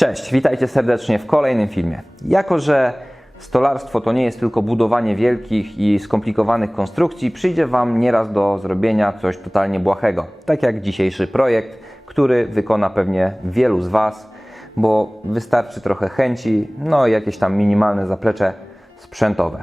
Cześć, witajcie serdecznie w kolejnym filmie. Jako, że stolarstwo to nie jest tylko budowanie wielkich i skomplikowanych konstrukcji, przyjdzie Wam nieraz do zrobienia coś totalnie błahego. Tak jak dzisiejszy projekt, który wykona pewnie wielu z Was, bo wystarczy trochę chęci, no i jakieś tam minimalne zaplecze sprzętowe.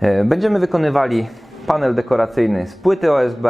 E, Będziemy wykonywali panel dekoracyjny z płyty OSB,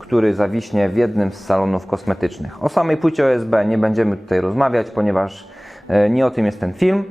który zawiśnie w jednym z salonów kosmetycznych. O samej płycie OSB nie będziemy tutaj rozmawiać, ponieważ e, nie o tym jest ten film.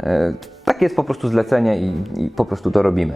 E, Takie jest po prostu zlecenie i, i po prostu to robimy.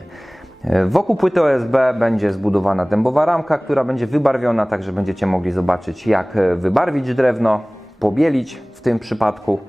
E, Wokół płyty OSB będzie zbudowana dębowa ramka, która będzie wybarwiona, tak że będziecie mogli zobaczyć jak wybarwić drewno, pobielić w tym przypadku.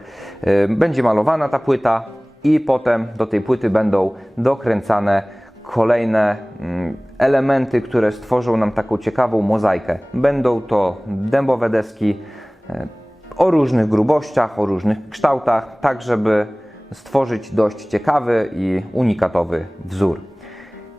Będzie malowana ta płyta i potem do tej płyty będą dokręcane kolejne mm, elementy, które stworzą nam taką ciekawą mozaikę. Będą to dębowe deski e, o różnych grubościach, o różnych kształtach, tak żeby stworzyć dość ciekawy i unikatowy wzór.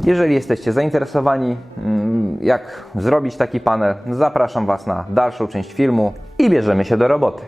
Jeżeli jesteście zainteresowani, mm, jak zrobić taki panel, zapraszam Was na dalszą część filmu i bierzemy się do roboty.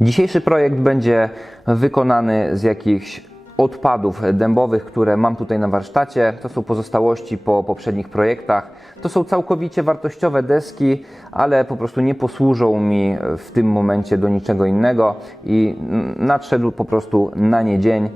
Dzisiejszy projekt będzie wykonany z jakichś odpadów dębowych, które mam tutaj na warsztacie. To są pozostałości po poprzednich projektach. To są całkowicie wartościowe deski, ale po prostu nie posłużą mi w tym momencie do niczego innego i nadszedł po prostu na nie dzień.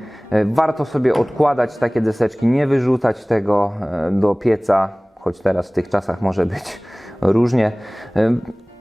Warto sobie odkładać takie deseczki, nie wyrzucać tego e, do pieca, choć teraz w tych czasach może być różnie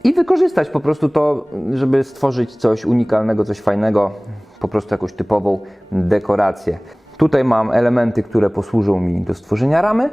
i wykorzystać po prostu to, żeby stworzyć coś unikalnego, coś fajnego, po prostu jakąś typową dekorację. Tutaj mam elementy, które posłużą mi do stworzenia ramy,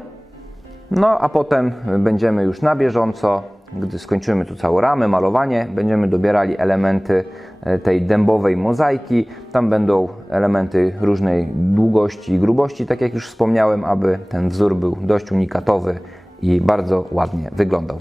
no a potem będziemy już na bieżąco, gdy skończymy tu całą ramę, malowanie, będziemy dobierali elementy e, tej dębowej mozaiki. Tam będą elementy różnej długości i grubości, tak jak już wspomniałem, aby ten wzór był dość unikatowy i bardzo ładnie wyglądał.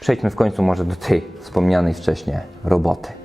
Przejdźmy w końcu może do tej wspomnianej wcześniej roboty.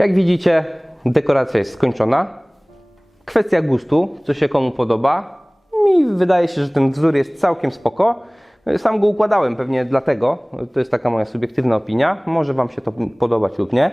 Jak widzicie, dekoracja jest skończona. Kwestia gustu, co się komu podoba. Mi wydaje się, że ten wzór jest całkiem spoko. Sam go układałem pewnie dlatego. To jest taka moja subiektywna opinia. Może Wam się to podobać lub nie.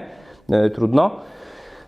E, Trudno.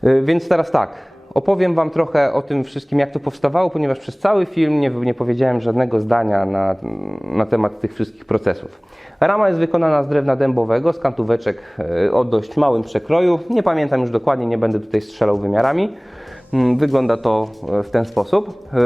E, Więc teraz tak. Opowiem Wam trochę o tym wszystkim, jak to powstawało, ponieważ przez cały film nie, nie powiedziałem żadnego zdania na, na temat tych wszystkich procesów. Rama jest wykonana z drewna dębowego, z kantóweczek e, o dość małym przekroju. Nie pamiętam już dokładnie, nie będę tutaj strzelał wymiarami. Mm, Wygląda to e, w ten sposób. E,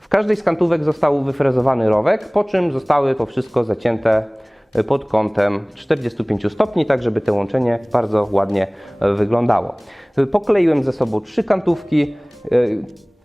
W, każdej z kantówek został wyfrezowany rowek, po czym zostały to wszystko zacięte pod kątem 45 stopni, tak żeby to łączenie bardzo ładnie wyglądało. E, Pokleiłem ze sobą trzy kantówki, e,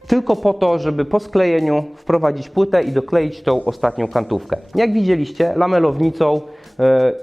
tylko po to, żeby po sklejeniu wprowadzić płytę i dokleić tą ostatnią kantówkę. Jak widzieliście, lamelownicą e,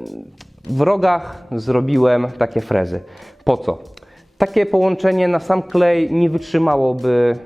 w rogach zrobiłem takie frezy. Po co? Takie połączenie na sam klej nie wytrzymałoby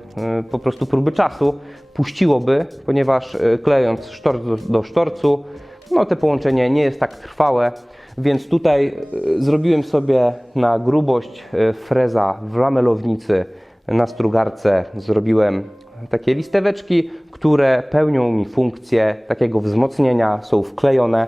y, po prostu próby czasu, puściłoby, ponieważ klejąc sztorc do, sztorcu, no te połączenie nie jest tak trwałe, więc tutaj y, zrobiłem sobie na grubość y, freza w lamelownicy na strugarce zrobiłem takie listeweczki, które pełnią mi funkcję takiego wzmocnienia, są wklejone.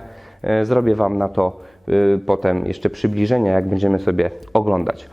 Y, Zrobię Wam na to potem jeszcze przybliżenie, jak będziemy sobie oglądać.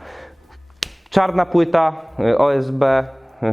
Czarna płyta OSB.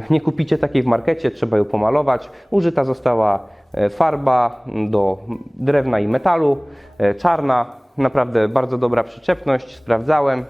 Nie kupicie takiej w markecie, trzeba ją pomalować. Użyta została farba do drewna i metalu, czarna. Naprawdę bardzo dobra przyczepność, sprawdzałem.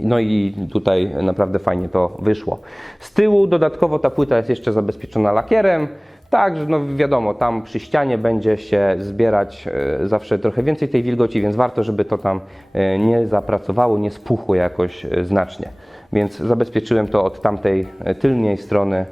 No i tutaj naprawdę fajnie to wyszło. Z tyłu dodatkowo ta płyta jest jeszcze zabezpieczona lakierem. Tak, że no wiadomo, tam przy ścianie będzie się zbierać e, zawsze trochę więcej tej wilgoci, więc warto, żeby to tam e, nie zapracowało, nie spuchło jakoś e, znacznie. Więc zabezpieczyłem to od tamtej tylnej strony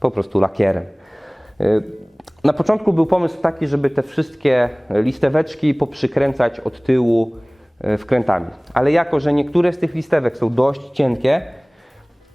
po prostu lakierem. Na początku był pomysł taki, żeby te wszystkie listeweczki poprzykręcać od tyłu e, wkrętami. Ale jako, że niektóre z tych listewek są dość cienkie,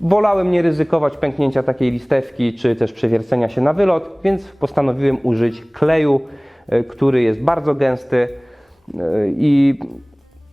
wolałem nie ryzykować pęknięcia takiej listewki, czy też przewiercenia się na wylot, więc postanowiłem użyć kleju, e, który jest bardzo gęsty e, i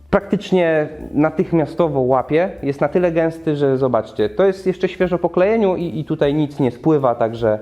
praktycznie natychmiastowo łapie. Jest na tyle gęsty, że zobaczcie, to jest jeszcze świeżo po klejeniu i, i tutaj nic nie spływa, także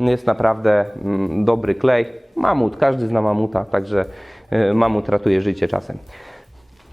jest naprawdę mm, dobry klej. Mamut, każdy zna mamuta, także e, mamut ratuje życie czasem.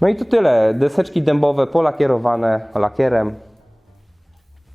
No i to tyle. Deseczki dębowe polakierowane lakierem.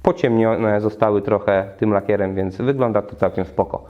Pociemnione zostały trochę tym lakierem, więc wygląda to całkiem spoko.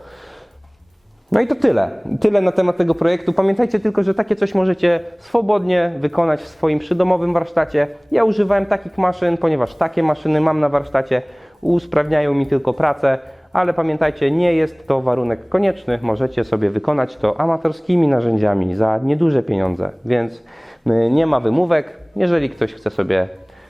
No i to tyle. Tyle na temat tego projektu. Pamiętajcie tylko, że takie coś możecie swobodnie wykonać w swoim przydomowym warsztacie. Ja używałem takich maszyn, ponieważ takie maszyny mam na warsztacie, usprawniają mi tylko pracę, ale pamiętajcie, nie jest to warunek konieczny. Możecie sobie wykonać to amatorskimi narzędziami za nieduże pieniądze, więc y, nie ma wymówek. Jeżeli ktoś chce sobie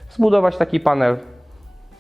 zbudować taki panel,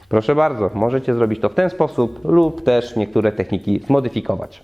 Proszę bardzo, możecie zrobić to w ten sposób lub też niektóre techniki zmodyfikować.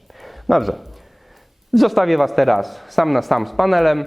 Dobrze. Zostawię Was teraz sam na sam z panelem.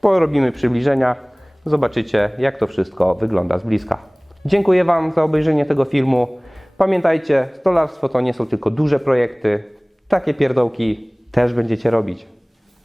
Porobimy przybliżenia. Zobaczycie, jak to wszystko wygląda z bliska. Dziękuję Wam za obejrzenie tego filmu. Pamiętajcie, stolarstwo to nie są tylko duże projekty. Takie pierdołki też będziecie robić.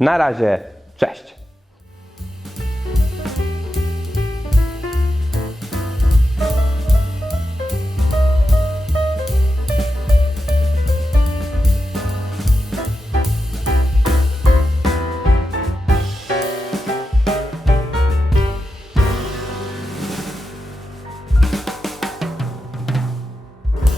Na razie, cześć!